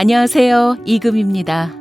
안녕하세요. 이금입니다.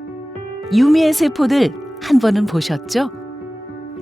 유미의 세포들 한 번은 보셨죠?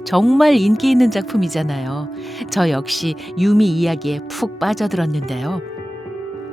정말 인기 있는 작품이잖아요. 저 역시 유미 이야기에 푹 빠져들었는데요.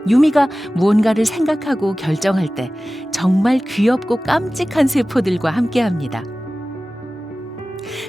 유미가 무언가를 생각하고 결정할 때 정말 귀엽고 깜찍한 세포들과 함께 합니다.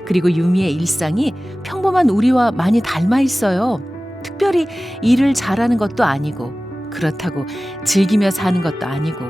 그리고 유미의 일상이 평범한 우리와 많이 닮아 있어요. 특별히 일을 잘하는 것도 아니고 그렇다고 즐기며 사는 것도 아니고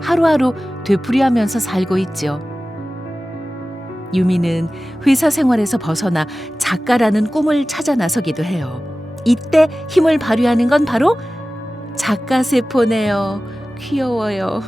하루하루 되풀이하면서 살고 있죠. 유미는 회사 생활에서 벗어나 작가라는 꿈을 찾아 나서기도 해요. 이때 힘을 발휘하는 건 바로 작가 세포네요. 귀여워요.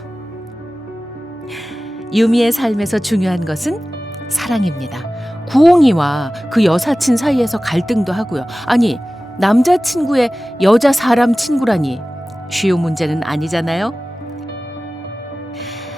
유미의 삶에서 중요한 것은 사랑입니다. 구홍이와 그 여사친 사이에서 갈등도 하고요. 아니, 남자친구의 여자 사람 친구라니 쉬운 문제는 아니잖아요.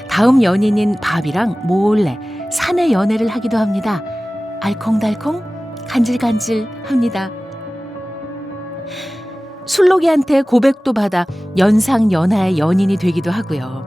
다음 연인인 밥이랑 몰래 사내 연애를 하기도 합니다. 알콩달콩 간질간질 합니다. 술록이한테 고백도 받아 연상 연하의 연인이 되기도 하고요.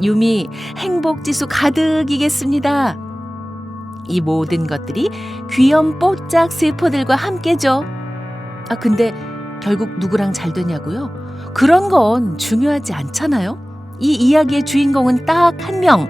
유미 행복 지수 가득이겠습니다. 이 모든 것들이 귀염 뽀짝 세포들과 함께죠. 아 근데 결국 누구랑 잘 되냐고요? 그런 건 중요하지 않잖아요. 이 이야기의 주인공은 딱 한 명,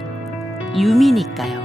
유미니까요.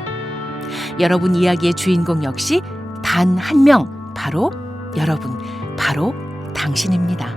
여러분 이야기의 주인공 역시 단 한 명, 바로 여러분, 바로 당신입니다.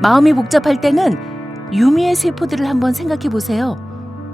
마음이 복잡할 때는 유미의 세포들을 한번 생각해 보세요.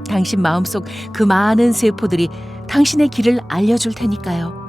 당신 마음속 그 많은 세포들이 당신의 길을 알려줄 테니까요.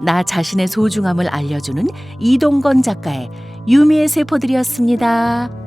나 자신의 소중함을 알려주는 이동건 작가의 유미의 세포들이었습니다.